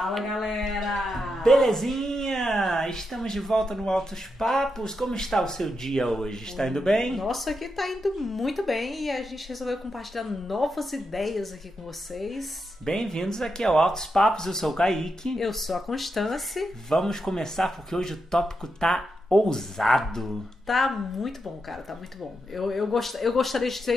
Fala galera! Belezinha! Estamos de volta no Altos Papos. Como está o seu dia hoje? Está indo bem? Nossa, aqui tá indo muito bem e a gente resolveu compartilhar novas ideias aqui com vocês. Bem-vindos aqui ao Altos Papos. Eu sou o Kaique. Eu sou a Constance. Vamos começar porque hoje o tópico tá ousado. Tá muito bom, cara, tá muito bom. Eu, eu, gost, eu gostaria de ter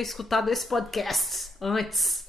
escutado esse podcast antes,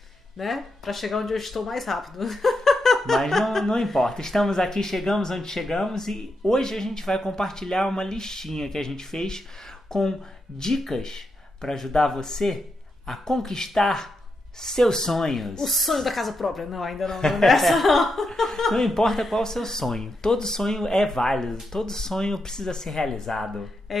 né? Pra chegar onde eu estou mais rápido. Mas não, não importa, estamos aqui, chegamos onde chegamos e hoje a gente vai compartilhar uma listinha que a gente fez com dicas para ajudar você a conquistar seus sonhos. O sonho da casa própria. Não, ainda não, não é essa não. Não importa qual o seu sonho, todo sonho é válido, todo sonho precisa ser realizado. É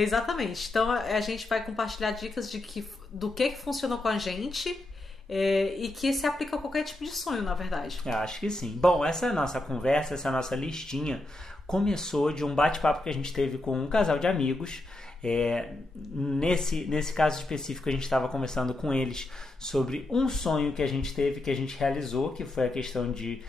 exatamente. Então a gente vai compartilhar dicas de que, do que, que funcionou com a gente é, e que se aplica a qualquer tipo de sonho, na verdade. Eu acho que sim. Bom, essa nossa conversa, essa nossa listinha começou de um bate-papo que a gente teve com um casal de amigos. É, nesse, nesse caso específico, a gente estava conversando com eles sobre um sonho que a gente teve, que a gente realizou, que foi a questão de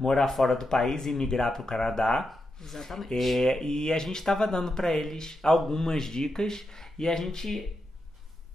morar fora do país e migrar para o Canadá. Exatamente. É, e a gente estava dando para eles algumas dicas e a gente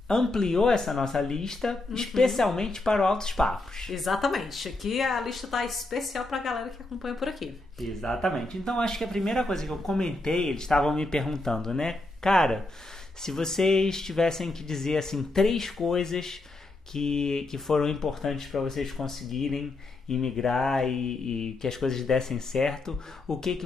ampliou essa nossa lista uhum. especialmente para o Altos Papos. Exatamente. Aqui a lista está especial para a galera que acompanha por aqui. Exatamente. Então acho que a primeira coisa que eu comentei, eles estavam me perguntando, né? Cara, se vocês tivessem que dizer assim três coisas que, que foram importantes para vocês conseguirem imigrar e, e, que as coisas dessem certo, o que que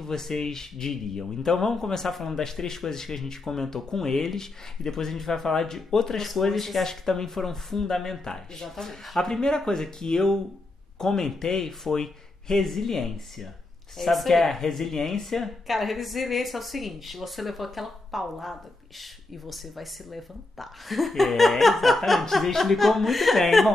vocês diriam? Então vamos começar falando das três coisas que a gente comentou com eles e depois a gente vai falar de outras As coisas, coisas que acho que também foram fundamentais. Exatamente. A primeira coisa que eu comentei foi resiliência. É Sabe o que é resiliência? Cara, resiliência é o seguinte: você levou aquela paulada, bicho, e você vai se levantar. É, exatamente. Você explicou muito bem. Bom,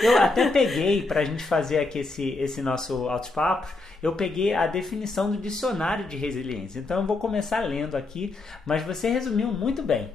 eu até peguei, pra gente fazer aqui esse, esse nosso Altos Papos, eu peguei a definição do dicionário de resiliência. Então eu vou começar lendo aqui, mas você resumiu muito bem.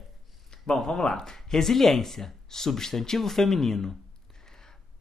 Bom, vamos lá. Resiliência, substantivo feminino,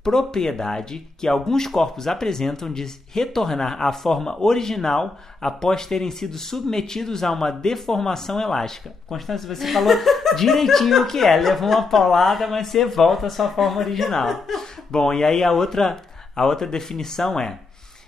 propriedade que alguns corpos apresentam de retornar à forma original após terem sido submetidos a uma deformação elástica. Constância, você falou direitinho o que é. Leva uma paulada, mas você volta à sua forma original. Bom, e aí a outra, a outra definição é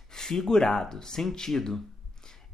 figurado, sentido,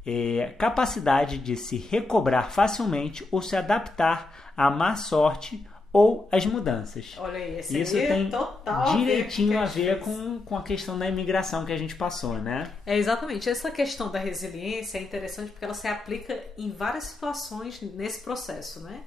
é, capacidade de se recobrar facilmente ou se adaptar à má sorte ou as mudanças. Olha aí, esse Isso aí tem total direitinho a ver, a ver com, com a questão da imigração que a gente passou, né? É exatamente. Essa questão da resiliência é interessante porque ela se aplica em várias situações nesse processo, né?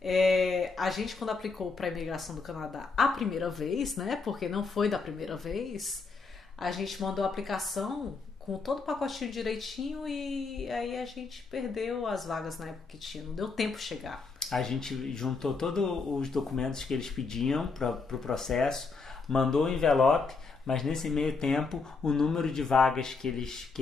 É, a gente, quando aplicou para a imigração do Canadá a primeira vez, né? Porque não foi da primeira vez, a gente mandou a aplicação com todo o pacotinho direitinho e aí a gente perdeu as vagas na época que tinha, não deu tempo chegar a gente juntou todos os documentos que eles pediam para o pro processo, mandou o envelope, mas nesse meio tempo o número de vagas que eles, que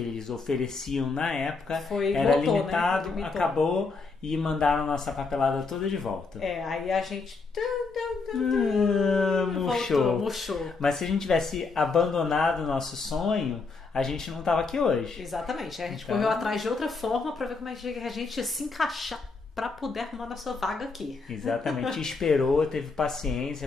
eles ofereciam na época Foi, era voltou, né? limitado, Limitou. acabou e mandaram a nossa papelada toda de volta. É, aí a gente. Ah, murchou. Voltou, murchou. Mas se a gente tivesse abandonado o nosso sonho, a gente não estava aqui hoje. Exatamente. A gente Então- correu atrás de outra forma para ver como é que a gente ia se encaixar para poder arrumar nossa vaga aqui. Exatamente, esperou, teve paciência,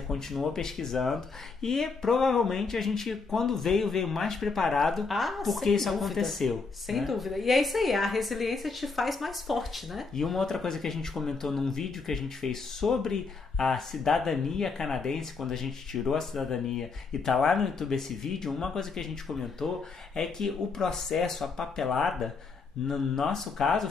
continuou pesquisando e provavelmente a gente, quando veio, veio mais preparado Ah, porque isso dúvida. aconteceu. Sem né? dúvida. E é isso aí, a resiliência te faz mais forte, né? E uma outra coisa que a gente comentou num vídeo que a gente fez sobre a cidadania canadense, quando a gente tirou a cidadania e tá lá no YouTube esse vídeo, uma coisa que a gente comentou é que o processo, a papelada, no nosso caso,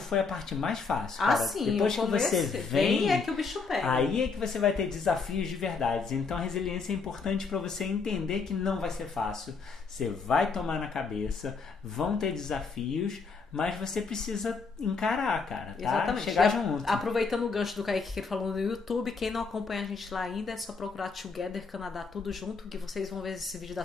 foi a parte mais fácil. Ah, cara. sim. Depois que você vem, é que o bicho pega. Aí é que você vai ter desafios de verdade. Então a resiliência é importante para você entender que não vai ser fácil. Você vai tomar na cabeça, vão ter desafios, mas você precisa encarar, cara. Tá? Exatamente. Chegar junto. Aproveitando o gancho do Kaique que ele falou no YouTube, quem não acompanha a gente lá ainda é só procurar Together Canadá tudo junto, que vocês vão ver esse vídeo da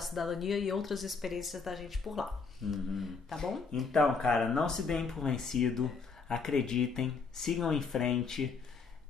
cidadania e outras experiências da gente por lá. Uhum. Tá bom? Então, cara, não se deem por vencido, acreditem, sigam em frente.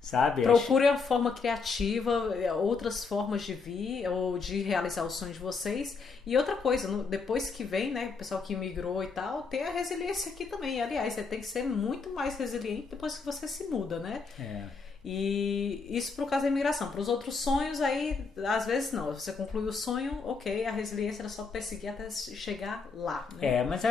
Sabe? Procure a forma criativa, é, outras formas de vir ou de realizar o sonho de vocês. E outra coisa, depois que vem, né, o pessoal que migrou e tal, tem a resiliência aqui também. Aliás, você tem que ser muito mais resiliente depois que você se muda, né? É. E isso pro caso da imigração. Para os outros sonhos, aí às vezes não. Você conclui o sonho, ok, a resiliência era só perseguir até chegar lá. Né? É, mas eu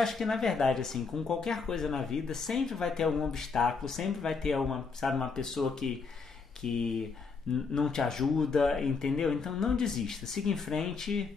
acho que na verdade, assim, com qualquer coisa na vida, sempre vai ter algum obstáculo, sempre vai ter uma, sabe, uma pessoa que, que não te ajuda, entendeu? Então não desista, siga em frente,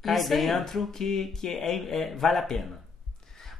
cai dentro que, que é, é, vale a pena.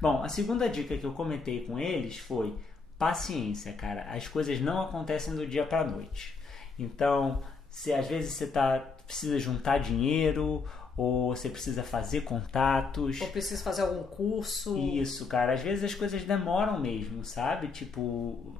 Bom, a segunda dica que eu comentei com eles foi paciência, cara. As coisas não acontecem do dia para noite. Então, se às vezes você tá precisa juntar dinheiro ou você precisa fazer contatos, ou precisa fazer algum curso. Isso, cara. Às vezes as coisas demoram mesmo, sabe? Tipo,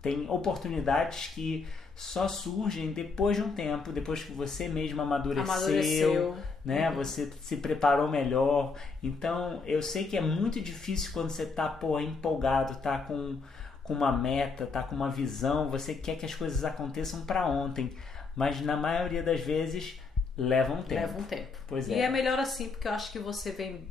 tem oportunidades que só surgem depois de um tempo, depois que você mesmo amadureceu, amadureceu. né? Uhum. Você se preparou melhor. Então, eu sei que é muito difícil quando você tá, pô, empolgado, tá com com uma meta, tá com uma visão, você quer que as coisas aconteçam para ontem, mas na maioria das vezes leva um tempo. Leva um tempo. Pois e é. é melhor assim, porque eu acho que você vem,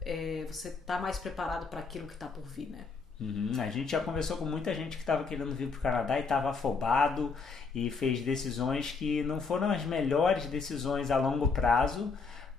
é, você tá mais preparado para aquilo que tá por vir, né? Uhum. A gente já conversou com muita gente que estava querendo vir para o Canadá e estava afobado e fez decisões que não foram as melhores decisões a longo prazo,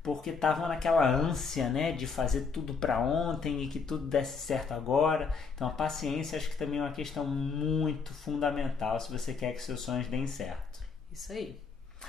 porque estavam naquela ânsia, né, de fazer tudo para ontem e que tudo desse certo agora. Então a paciência acho que também é uma questão muito fundamental se você quer que seus sonhos deem certo. Isso aí.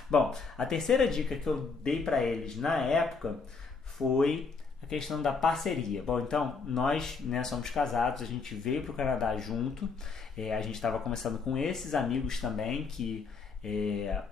Bom, a terceira dica que eu dei para eles na época foi a questão da parceria. Bom, então nós né, somos casados, a gente veio para o Canadá junto, é, a gente estava conversando com esses amigos também que é,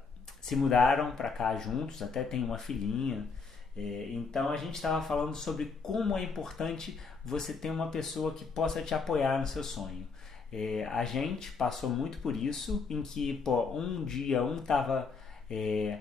se mudaram para cá juntos, até tem uma filhinha. É, então a gente estava falando sobre como é importante você ter uma pessoa que possa te apoiar no seu sonho. É, a gente passou muito por isso, em que pô, um dia um estava é,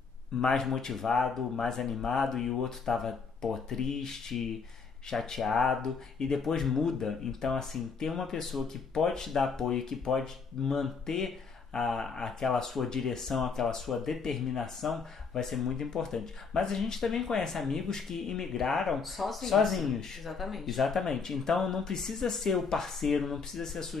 mais motivado, mais animado e o outro estava triste, chateado e depois muda. Então assim ter uma pessoa que pode te dar apoio, que pode manter a, aquela sua direção, aquela sua determinação vai ser muito importante. Mas a gente também conhece amigos que imigraram sozinhos. sozinhos. Exatamente. Exatamente. Então não precisa ser o parceiro, não precisa ser a sua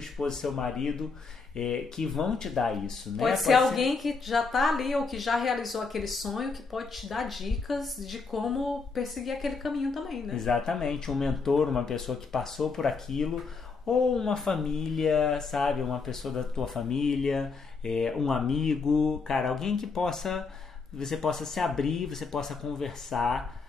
esposa, seu marido. É, que vão te dar isso, né? Pode, pode ser alguém que já está ali ou que já realizou aquele sonho que pode te dar dicas de como perseguir aquele caminho também, né? Exatamente, um mentor, uma pessoa que passou por aquilo ou uma família, sabe, uma pessoa da tua família, é, um amigo, cara, alguém que possa você possa se abrir, você possa conversar,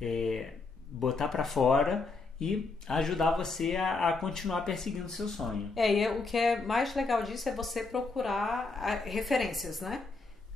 é, botar para fora e ajudar você a, a continuar perseguindo seu sonho. É, e o que é mais legal disso é você procurar referências, né?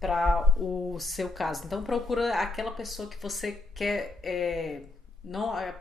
Para o seu caso. Então, procura aquela pessoa que você quer. É, não é,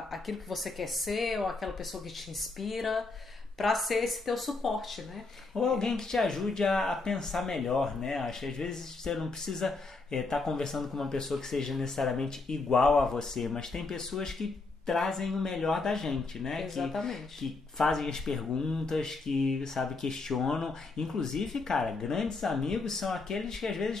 aquilo que você quer ser ou aquela pessoa que te inspira para ser esse teu suporte, né? Ou alguém que te ajude a, a pensar melhor, né? Acho que às vezes você não precisa estar é, tá conversando com uma pessoa que seja necessariamente igual a você, mas tem pessoas que trazem o melhor da gente, né? Exatamente. Que, que, fazem as perguntas, que, sabe, questionam. Inclusive, cara, grandes amigos são aqueles que às vezes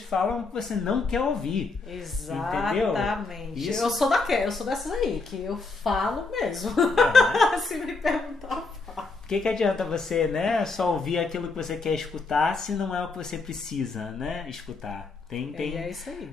falam que você não quer ouvir. Exatamente. Isso... Eu sou daquela, eu sou dessas aí, que eu falo mesmo. Uhum. Se me perguntar, eu falo. O que, que adianta você, né, só ouvir aquilo que você quer escutar se não é o que você precisa, né, escutar? Tem, tem é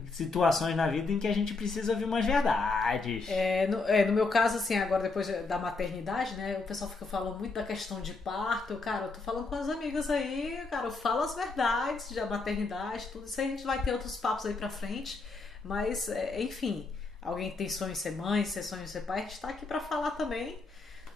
situações na vida em que a gente precisa ouvir umas verdades. É no, é, no meu caso, assim, agora depois da maternidade, né? O pessoal fica falando muito da questão de parto. Cara, eu tô falando com as amigas aí, cara, eu falo as verdades da maternidade, tudo isso aí a gente vai ter outros papos aí pra frente. Mas, é, enfim, alguém tem sonho em ser mãe, ser sonho em ser pai, a gente tá aqui pra falar também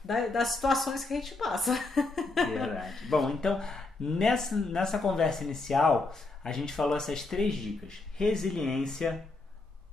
das situações que a gente passa. Verdade. Bom, então, nessa, nessa conversa inicial a gente falou essas três dicas: resiliência,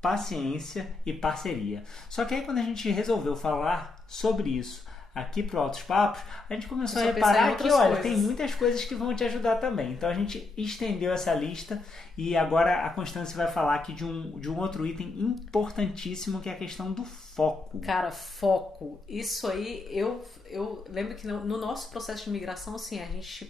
paciência e parceria. Só que aí quando a gente resolveu falar sobre isso aqui para Altos Papos, a gente começou a reparar que, olha, coisas. tem muitas coisas que vão te ajudar também. Então a gente estendeu essa lista e agora a Constância vai falar aqui de um, de um outro item importantíssimo que é a questão do foco. Cara, foco. Isso aí, eu, eu lembro que no, no nosso processo de migração, assim, a gente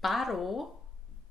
parou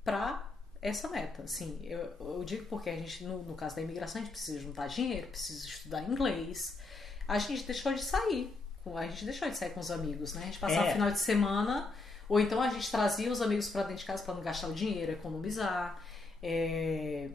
para essa meta. Assim, eu, eu digo porque a gente, no, no caso da imigração, a gente precisa juntar dinheiro, precisa estudar inglês. A gente deixou de sair. A gente deixou de sair com os amigos, né? A gente passava É. o final de semana, ou então a gente trazia os amigos para dentro de casa para não gastar o dinheiro, economizar. é,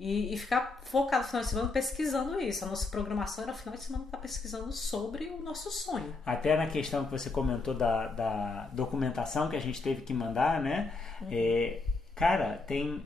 e, e ficar focado no final de semana pesquisando isso. A nossa programação era no final de semana estar pesquisando sobre o nosso sonho. Até na questão que você comentou da, da documentação que a gente teve que mandar, né? É, cara, tem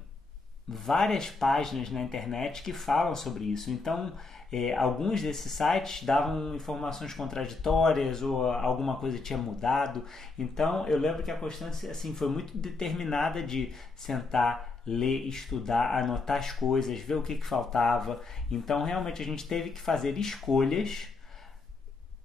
várias páginas na internet que falam sobre isso. Então, é, alguns desses sites davam informações contraditórias ou alguma coisa tinha mudado. Então, eu lembro que a Constância assim, foi muito determinada de sentar, ler, estudar, anotar as coisas, ver o que, que faltava. Então, realmente, a gente teve que fazer escolhas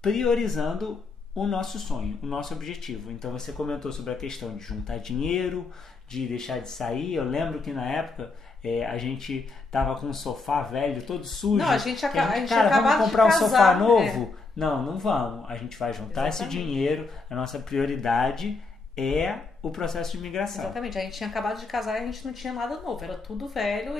priorizando o nosso sonho, o nosso objetivo. Então você comentou sobre a questão de juntar dinheiro, de deixar de sair. Eu lembro que na época é, a gente tava com um sofá velho, todo sujo. Não, a gente Que aca- a gente cara, vamos comprar um casar, sofá é. novo? Não, não vamos. A gente vai juntar esse Exatamente. dinheiro. A nossa prioridade é o processo de imigração. Exatamente. A gente tinha acabado de casar e a gente não tinha nada novo. Era tudo velho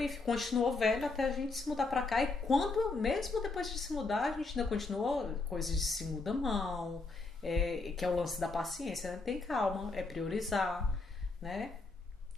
e continuou velho até a gente se mudar pra cá. E quando, mesmo depois de se mudar, a gente ainda continuou coisas de segunda mão, é, que é o lance da paciência, né? Tem calma, é priorizar, né?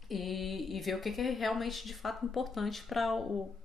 E, e ver o que que é realmente de fato importante para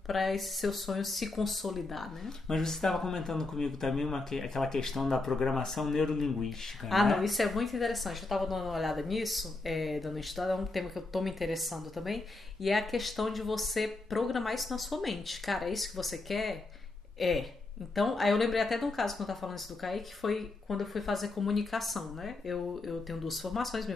para esse seu sonho se consolidar, né? Mas você estava comentando comigo também uma, que- aquela questão da programação neurolinguística. Ah, né? não, isso é muito interessante. Eu estava dando uma olhada nisso, é, dando estudada, é um tema que eu tô me interessando também, e é a questão de você programar isso na sua mente. Cara, é isso que você quer? É. Então, aí eu lembrei até de um caso quando eu tava falando isso do Kaique, que foi quando eu fui fazer comunicação, né? Eu, eu tenho duas formações, me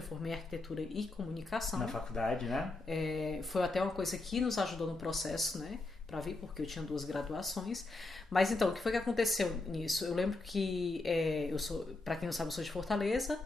formei em arquitetura e comunicação. Na faculdade, né? É, foi até uma coisa que nos ajudou no processo, né? Pra vir, porque eu tinha duas graduações. Mas então, o que foi que aconteceu nisso? Eu lembro que é, eu sou, para quem não sabe, eu sou de Fortaleza.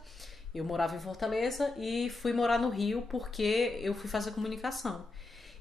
Eu morava em Fortaleza e fui morar no Rio porque eu fui fazer comunicação.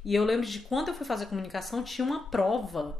E eu lembro de quando eu fui fazer comunicação, tinha uma prova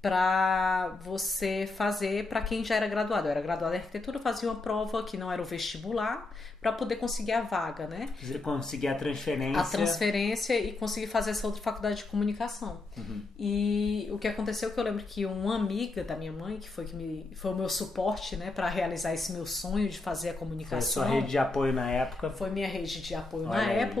para você fazer para quem já era graduado. Eu era graduada em arquitetura, fazia uma prova que não era o vestibular para poder conseguir a vaga, né? Conseguir a transferência. a transferência e conseguir fazer essa outra faculdade de comunicação. Uhum. E o que aconteceu é que eu lembro que uma amiga da minha mãe, que foi que me foi o meu suporte, né, para realizar esse meu sonho de fazer a Foi a comunicação, sua rede de apoio na época. foi minha rede de apoio Olha na aí, época.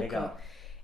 legal.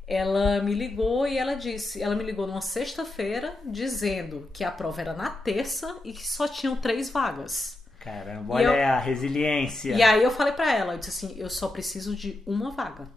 Ela me ligou e ela disse, ela me ligou numa sexta-feira dizendo que a prova era na terça e que só tinham três vagas. Caramba, olha eu- a resiliência. E aí eu falei pra ela, eu disse assim, eu só preciso de uma vaga,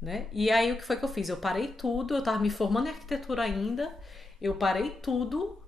né? E aí o que foi que eu fiz? Eu parei tudo, eu tava me formando em arquitetura ainda, eu parei tudo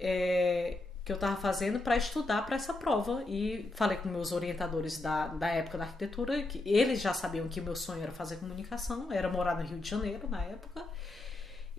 é, que eu tava fazendo pra estudar pra essa prova e falei com meus orientadores da, da época da arquitetura, que eles já sabiam que meu sonho era fazer comunicação, era morar no Rio de Janeiro na época,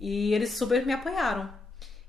e eles super me apoiaram.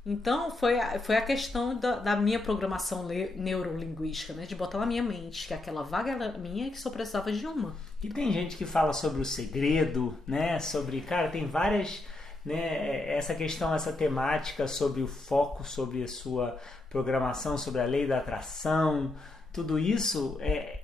Então, foi a, foi a questão da, da minha programação le- neurolinguística, né? De botar na minha mente que aquela vaga era minha e que só precisava de uma. E tem gente que fala sobre o segredo, né? Sobre, cara, tem várias, né? Essa questão, essa temática sobre o foco, sobre a sua programação, sobre a lei da atração, tudo isso é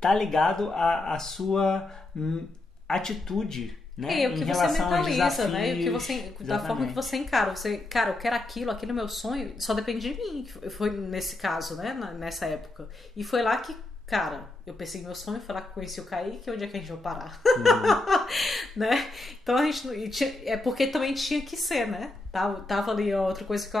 tá ligado à, à sua hum, atitude, né? É, o que em você mentaliza, né? O que você, da forma que você encara. Você, cara, eu quero aquilo, aquilo é meu sonho, só depende de mim. Foi nesse caso, né? Nessa época. E foi lá que, cara, eu persegui meu sonho, foi lá que eu conheci o Kaique, onde é que a gente vai parar? né? Então a gente. não- tinha- é porque também tinha que ser, né? Tava, tava ali outra coisa que eu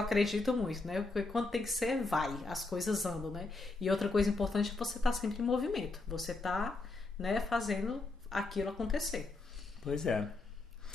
acredito muito, né? Porque quando tem que ser, vai, as coisas andam, né? E outra coisa importante é você estar sempre em movimento. Você tá, né, fazendo aquilo acontecer. Pois é.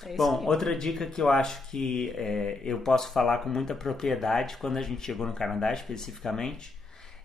É Bom, aí. outra dica que eu acho que é, eu posso falar com muita propriedade quando a gente chegou no Canadá especificamente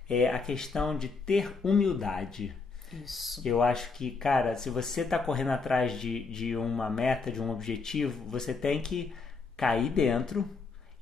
é a questão de ter humildade. Isso. Eu acho que, cara, se você está correndo atrás de, de uma meta, de um objetivo, você tem que cair dentro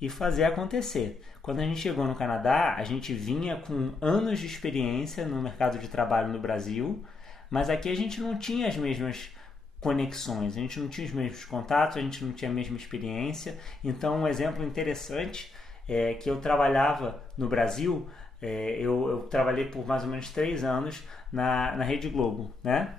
e fazer acontecer. Quando a gente chegou no Canadá, a gente vinha com anos de experiência no mercado de trabalho no Brasil, mas aqui a gente não tinha as mesmas conexões, a gente não tinha os mesmos contatos, a gente não tinha a mesma experiência. Então, um exemplo interessante é que eu trabalhava no Brasil, é, eu, eu trabalhei por mais ou menos três anos na, na Rede Globo, né?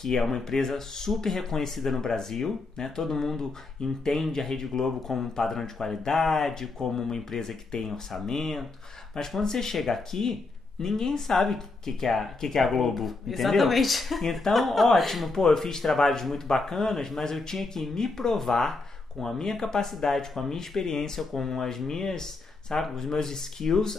Que é uma empresa super reconhecida no Brasil, né? Todo mundo entende a Rede Globo como um padrão de qualidade, como uma empresa que tem orçamento, mas quando você chega aqui, ninguém sabe o que, que, é, que, que é a Globo, entendeu? Exatamente. Então, ótimo, pô, eu fiz trabalhos muito bacanas, mas eu tinha que me provar com a minha capacidade, com a minha experiência, com as minhas, sabe, os meus skills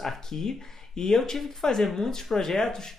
aqui, e eu tive que fazer muitos projetos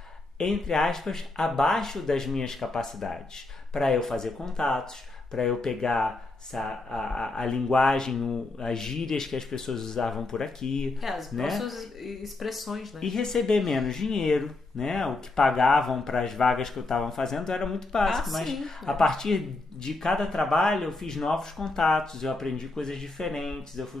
entre aspas, abaixo das minhas capacidades, para eu fazer contatos, para eu pegar a, a, a, linguagem, as gírias que as pessoas usavam por aqui. É, as né? suas expressões, né? E receber menos dinheiro, né? O que pagavam para as vagas que eu estava fazendo era muito básico, ah, mas sim, a é. partir de cada trabalho eu fiz novos contatos, eu aprendi coisas diferentes, eu fui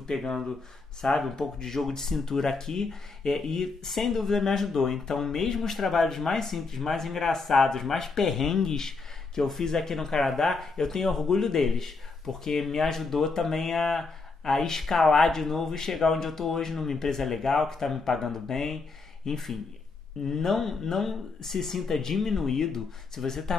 pegando sabe? Um pouco de jogo de cintura aqui e, e, sem dúvida me ajudou. Então, mesmo os trabalhos mais simples, mais engraçados, mais perrengues que eu fiz aqui no Canadá, eu tenho orgulho deles, porque me ajudou também a, a escalar de novo e chegar onde eu estou hoje, numa empresa legal que está me pagando bem, enfim. Não, não se sinta diminuído se você está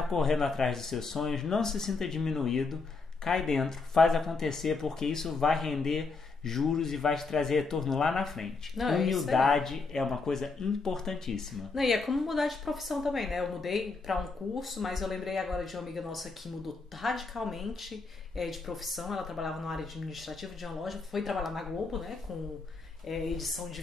correndo atrás dos seus sonhos, não se sinta diminuído, cai dentro, faz acontecer, porque isso vai render juros e vai te trazer retorno lá na frente. Não, é Humildade é uma coisa importantíssima. Não, e é como mudar de profissão também, né? Eu mudei para um curso, mas eu lembrei agora de uma amiga nossa que mudou radicalmente é, de profissão. Ela trabalhava na área administrativa de uma loja, foi trabalhar na Globo, né? Com é, edição de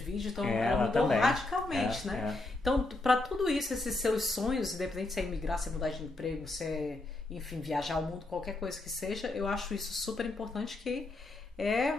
vídeo, então É, ela mudou também. radicalmente, É, né? é. Então, para tudo isso, esses seus sonhos, independente se é imigrar, se é mudar de emprego, se é, enfim, viajar ao mundo, qualquer coisa que seja, eu acho isso super importante que é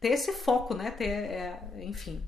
ter esse foco, né? Ter, é, enfim.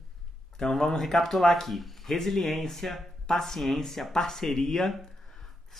Então vamos recapitular aqui: resiliência, paciência, parceria,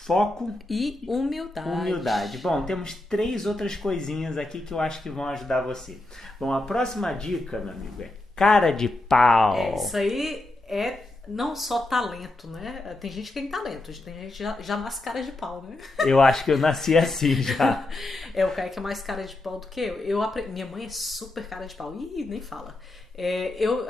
foco E humildade. Humildade. Bom, temos três outras coisinhas aqui que eu acho que vão ajudar você. Bom, a próxima dica, meu amigo, é cara de pau. É, isso aí é não só talento, né? Tem gente que tem talento, tem gente que já, já nasce cara de pau, né? Eu acho que eu nasci assim já. É, o Kaique é mais cara de pau do que eu. eu apre- Minha mãe é super cara de pau. Ih, nem fala. É, eu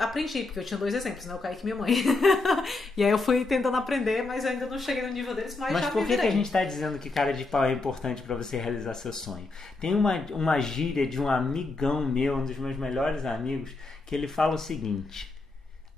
aprendi, porque eu tinha dois exemplos, né? O Kaique e minha mãe. e aí eu fui tentando aprender, mas eu ainda não cheguei no nível deles, mas, Mas já por que, que a gente está dizendo que cara de pau é importante para você realizar seu sonho? Tem uma, uma gíria de um amigão meu, um dos meus melhores amigos, que ele fala o seguinte: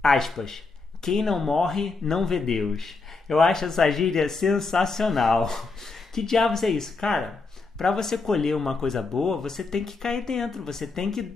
aspas, quem não morre não vê Deus. Eu acho essa gíria sensacional. Que diabos é isso? Cara, para você colher uma coisa boa, você tem que cair dentro, você tem que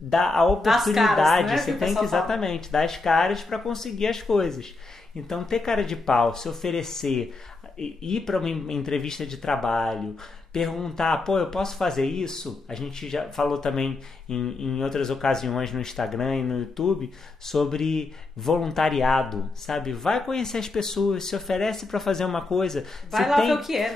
dar a oportunidade, né, você que tem que pessoal fala. exatamente dar as caras para conseguir as coisas. Então, ter cara de pau, se oferecer, ir para uma entrevista de trabalho, perguntar, pô, eu posso fazer isso? A gente já falou também em, em outras ocasiões no Instagram e no YouTube sobre voluntariado, sabe? Vai conhecer as pessoas, se oferece para fazer uma coisa. Vai Você lá tem- ver o que é,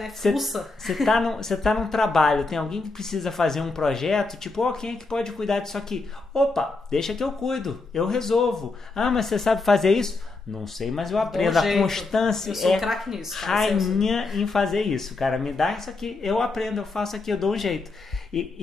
né? Fuça. você tá, num, tá num trabalho, tem alguém que precisa fazer um projeto, tipo, ó, quem é que pode cuidar disso aqui? Opa, deixa que eu cuido, eu resolvo. Ah, mas você sabe fazer isso? Não sei, mas eu aprendo. A jeito. constância Eu sou é craque nisso, rainha em fazer isso, cara. Me dá isso aqui, eu aprendo, eu faço aqui, eu dou um jeito. E,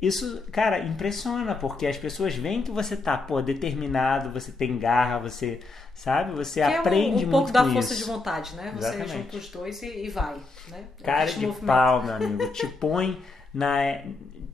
e isso, cara, impressiona, porque as pessoas veem que você tá, pô, determinado, você tem garra, você, sabe, você Que é um- aprende um, muito pouco da força isso. de vontade, né? Você Exatamente. junta os dois e, e vai, né? É Cara de movimento. pau, meu amigo. Te põe na,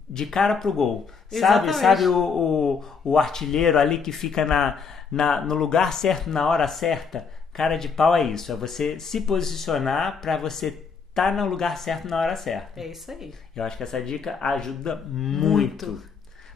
de cara pro gol. Sabe, Exatamente. sabe o, o, o artilheiro ali que fica na, na, no lugar certo, na hora certa? Cara de pau é isso. É você se posicionar para você estar no lugar certo na hora certa. É isso aí. Eu acho que essa dica ajuda muito. Muito.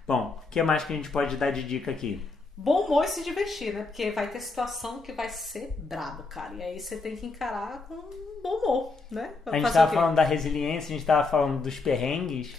Bom, o que mais que a gente pode dar de dica aqui? Bom humor e se divertir, né? Porque vai ter situação que vai ser brabo, cara. E aí você tem que encarar com bom humor, né? A gente quê? falando da resiliência, a gente estava falando dos perrengues.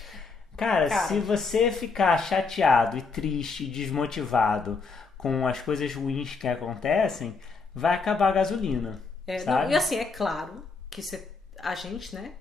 Cara, Cara. se você ficar chateado e triste, desmotivado com as coisas ruins que acontecem, vai acabar a gasolina. É, não, e assim, é claro que você, a gente, né?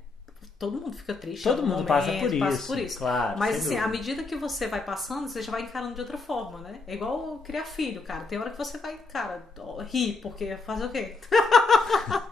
Todo mundo fica triste. Todo mundo passa momento, por passa isso, por isso. claro, Mas assim, à dúvida. medida que você vai passando, você já vai encarando de outra forma, né? É igual criar filho, cara. Tem hora que você vai, cara, rir, porque fazer o quê?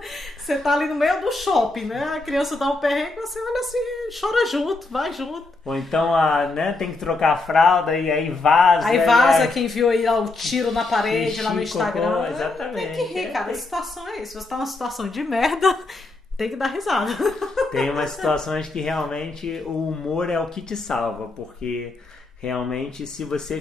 você tá ali no meio do shopping, né? A criança dá um perrengue, você olha assim, chora junto, vai junto. Ou então a, né, tem que trocar a fralda e aí vaza. Aí e vaza aí- quem viu aí ó, o tiro na parede Xixi, lá no cocô, Instagram. exatamente. Tem que rir, cara. É. A situação é isso. Você tá numa situação de merda, tem que dar risada. Tem umas situações que realmente o humor é o que te salva, porque realmente se você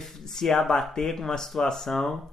se abater com uma situação,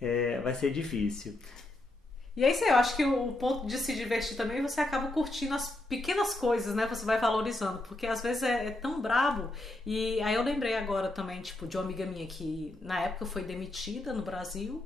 é, vai ser difícil. E é isso aí, eu acho que o ponto de se divertir também, você acaba curtindo as pequenas coisas, né? Você vai valorizando, porque às vezes é, é, tão brabo. E aí eu lembrei agora também, tipo, de uma amiga minha que na época foi demitida no Brasil.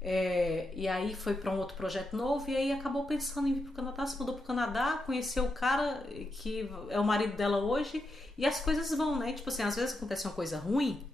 É, e aí foi para um outro projeto novo e aí acabou pensando em vir pro Canadá, se mudou pro Canadá, conheceu o cara que é o marido dela hoje e as coisas vão, né? Tipo assim, às vezes acontece uma coisa ruim,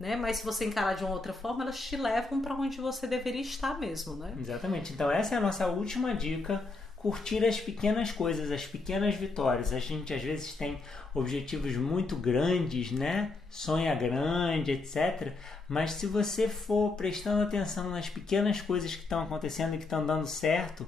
né? Mas se você encarar de uma outra forma, elas te levam para onde você deveria estar mesmo, né? Exatamente. Então essa é a nossa última dica curtir as pequenas coisas, as pequenas vitórias. A gente às vezes tem objetivos muito grandes, né? Sonha grande, etc. Mas se você for prestando atenção nas pequenas coisas que estão acontecendo e que estão dando certo,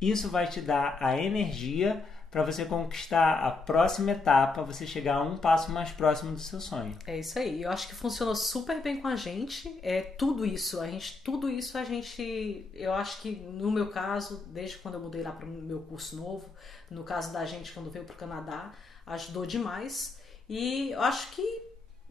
isso vai te dar a energia para você conquistar a próxima etapa, você chegar um passo mais próximo do seu sonho. É isso aí. Eu acho que funcionou super bem com a gente. É tudo isso, a gente, tudo isso a gente, eu acho que no meu caso, desde quando eu mudei lá para o meu curso novo, no caso da gente quando veio para o Canadá, ajudou demais. E eu acho que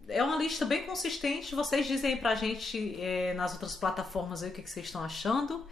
é uma lista bem consistente. Vocês dizem aí pra gente é, nas outras plataformas aí o que, que vocês estão achando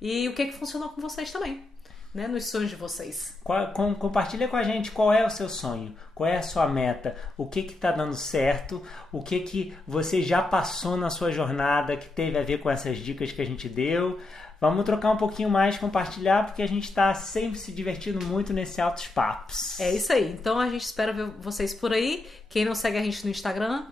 e o que, que funcionou com vocês também né, nos sonhos de vocês. Com, compartilha com a gente qual é o seu sonho, qual é a sua meta, o que está dando certo, o que, que você já passou na sua jornada que teve a ver com essas dicas que a gente deu. Vamos trocar um pouquinho mais, compartilhar, porque a gente está sempre se divertindo muito nesse altos papos. É isso aí. Então a gente espera ver vocês por aí. Quem não segue a gente no Instagram,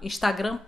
instagram.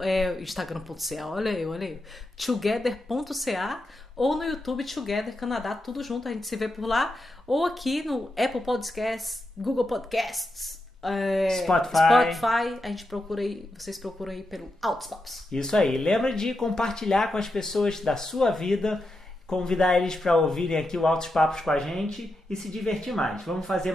É, instagram.ca, olha aí, olha aí. together.ca ou no YouTube Together Canadá, tudo junto, a gente se vê por lá, ou aqui no Apple Podcasts, Google Podcasts, é, Spotify. Spotify, a gente procura aí, vocês procuram aí pelo Altos Papos. Isso aí, lembra de compartilhar com as pessoas da sua vida, convidar eles para ouvirem aqui o Altos Papos com a gente e se divertir mais. Vamos fazer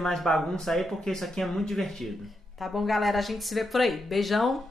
mais bagunça aí porque isso aqui é muito divertido. Tá bom, galera, a gente se vê por aí. Beijão.